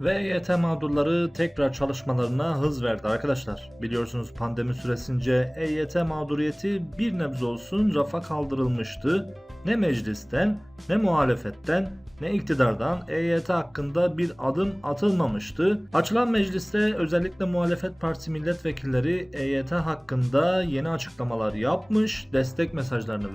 Ve EYT mağdurları tekrar çalışmalarına hız verdi arkadaşlar. Biliyorsunuz pandemi süresince EYT mağduriyeti bir nebze olsun rafa kaldırılmıştı. Ne meclisten, ne muhalefetten, ne iktidardan EYT hakkında bir adım atılmamıştı. Açılan mecliste özellikle muhalefet partisi milletvekilleri EYT hakkında yeni açıklamalar yapmış, destek mesajlarını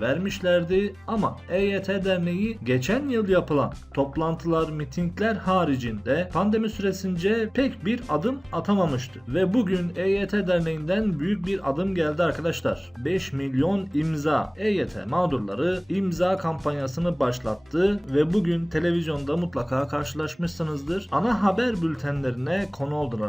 vermişlerdi ama EYT Derneği geçen yıl yapılan toplantılar, mitingler haricinde pandemi süresince pek bir adım atamamıştı. Ve bugün EYT Derneği'nden büyük bir adım geldi arkadaşlar. 5 milyon imza. EYT mağdurları imza kampanyasını başlattı ve bugün televizyonda mutlaka karşılaşmışsınızdır. Ana haber bültenlerine konu oldular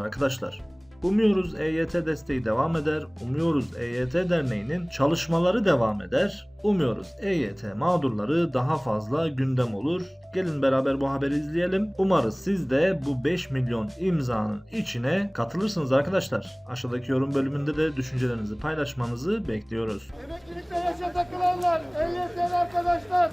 arkadaşlar. Umuyoruz EYT desteği devam eder. Umuyoruz EYT Derneği'nin çalışmaları devam eder. Umuyoruz EYT mağdurları daha fazla gündem olur. Gelin beraber bu haberi izleyelim. Umarız siz de bu 5 milyon imzanın içine katılırsınız arkadaşlar. Aşağıdaki yorum bölümünde de düşüncelerinizi paylaşmanızı bekliyoruz. Emeklilikte yaşa takılanlar, EYT'li arkadaşlar,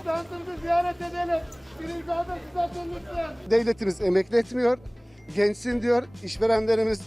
standımızı ziyaret edelim. Bir imzada size atın lütfen. Devletimiz emekli etmiyor. Gençsin diyor. işverenlerimiz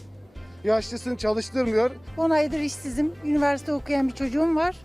yaşlısın çalıştırmıyor. 10 aydır işsizim. Üniversite okuyan bir çocuğum var.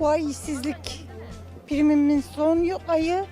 Bu ay işsizlik primimin son ayı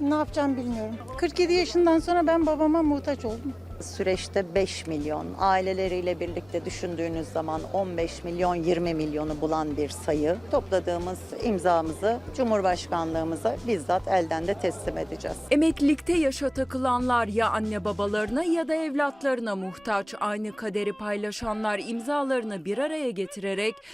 ne yapacağım bilmiyorum. 47 yaşından sonra ben babama muhtaç oldum. Süreçte 5 milyon, aileleriyle birlikte düşündüğünüz zaman 15 milyon 20 milyonu bulan bir sayı. Topladığımız imzamızı Cumhurbaşkanlığımıza bizzat elden de teslim edeceğiz. Emeklilikte yaşa takılanlar ya anne babalarına ya da evlatlarına muhtaç. Aynı kaderi paylaşanlar imzalarını bir araya getirerek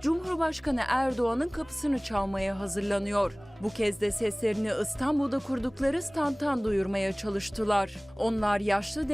Cumhurbaşkanı Erdoğan'ın kapısını çalmaya hazırlanıyor. Bu kez de seslerini İstanbul'da kurdukları standtan duyurmaya çalıştılar. Onlar yaşlı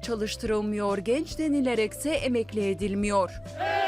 çalıştırılmıyor, genç denilerekse emekli edilmiyor. Çıksın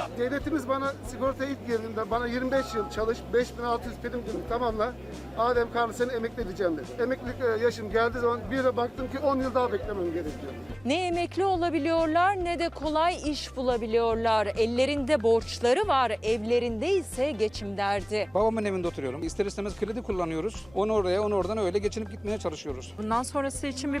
Devletimiz bana sigorta ilk girdiğinde bana 25 yıl çalış 5600 prim günü tamamla. Adem Karnı seni emekli edeceğim dedi. Emeklilik e, yaşım geldiği zaman bir de baktım ki 10 yıl daha beklemem gerekiyor. Ne emekli olabiliyorlar ne de kolay iş bulabiliyorlar. Ellerinde borçları var, evlerinde ise geçim derdi. Babamın evinde oturuyorum. İster istemez kredi kullanıyoruz. Onu oraya, onu oradan öyle geçinip gitmeye çalışıyoruz. Bundan sonrası için bir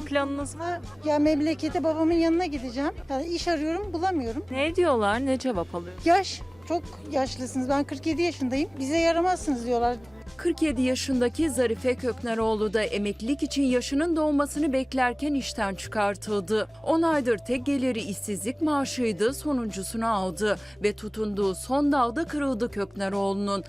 planınız var mı? Ya memlekete babamın yanına gideceğim. Yani iş arıyorum bulamıyorum. Ne diyorlar, ne cevap alıyor? Yaş çok yaşlısınız. Ben 47 yaşındayım. Bize yaramazsınız diyorlar. 47 yaşındaki Zarife Kökneroğlu da emeklilik için yaşının dolmasını beklerken işten çıkartıldı. 10 aydır tek geliri işsizlik maaşıydı, sonuncusunu aldı ve tutunduğu son dalda kırıldı Kökneroğlu'nun.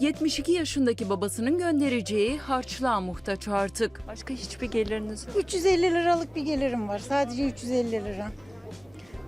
72 yaşındaki babasının göndereceği harçlığa muhtaç artık. Başka hiçbir geliriniz yok. 350 liralık bir gelirim var. Sadece 350 lira.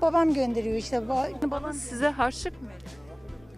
Babam gönderiyor işte. Ba- Babanız size harçlık mı?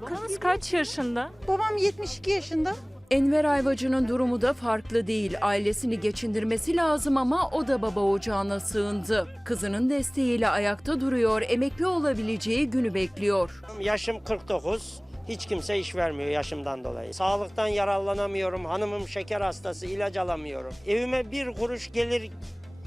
Babanız kaç yaşında? Babam 72 yaşında. Enver Ayvacı'nın durumu da farklı değil. Ailesini geçindirmesi lazım ama o da baba ocağına sığındı. Kızının desteğiyle ayakta duruyor, emekli olabileceği günü bekliyor. Yaşım 49. Hiç kimse iş vermiyor yaşımdan dolayı. Sağlıktan yararlanamıyorum. Hanımım şeker hastası, ilaç alamıyorum. Evime bir kuruş gelir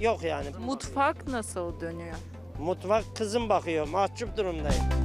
yok yani. Mutfak nasıl dönüyor? Mutfak kızım bakıyor. Mahcup durumdayım.